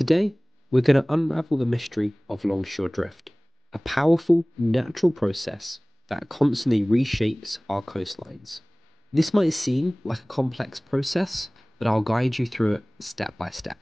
Today, we're going to unravel the mystery of longshore drift, a powerful natural process that constantly reshapes our coastlines. This might seem like a complex process, but I'll guide you through it step by step.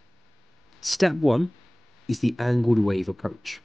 Step one is the angled wave approach.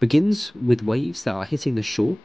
Begins with waves that are hitting the shore,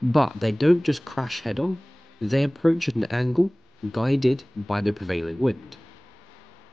but they don't just crash head on, they approach at an angle guided by the prevailing wind.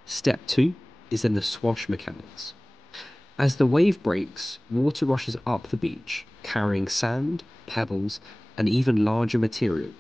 Step two is then the swash mechanics. As the wave breaks, water rushes up the beach, carrying sand, pebbles, and even larger material.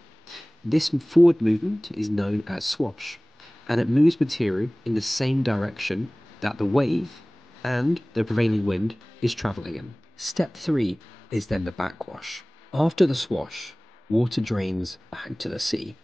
This forward movement is known as swash, and it moves material in the same direction that the wave and the prevailing wind is travelling in. Step 3 is then the backwash. After the swash, water drains back to the sea,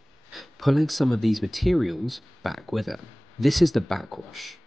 pulling some of these materials back with it. This is the backwash.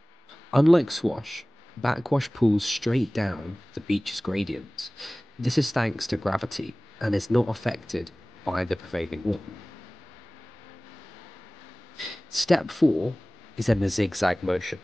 Unlike swash, backwash pulls straight down the beach's gradient. This is thanks to gravity and is not affected by the prevailing wind. Step 4 is then the zigzag motion.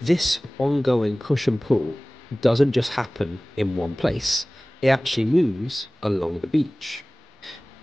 This ongoing push and pull doesn't just happen in one place, it actually moves along the beach.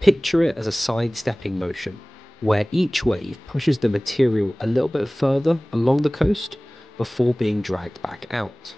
Picture it as a sidestepping motion, where each wave pushes the material a little bit further along the coast before being dragged back out.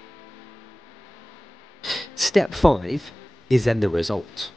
Step 5 is then the result.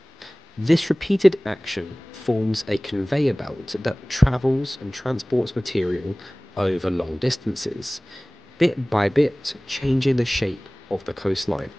This repeated action forms a conveyor belt that travels and transports material over long distances, bit by bit changing the shape of the coastline.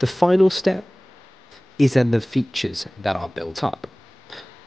The final step is in the features that are built up.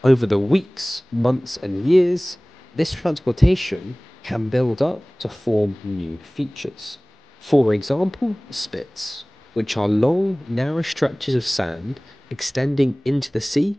Over the weeks, months, and years, this transportation can build up to form new features. For example, spits, which are long, narrow stretches of sand extending into the sea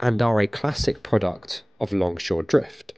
and are a classic product of longshore drift.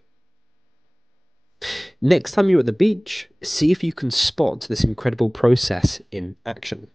Next time you're at the beach, see if you can spot this incredible process in action.